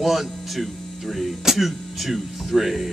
One, two, three, two, two, three.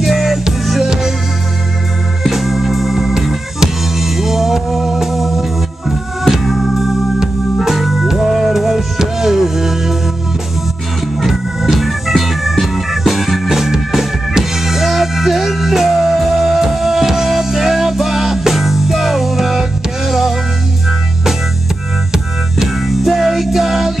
Take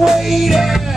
waiting.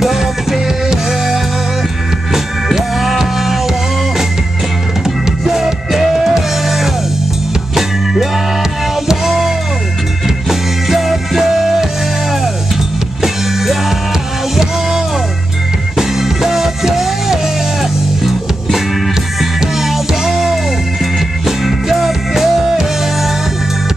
Love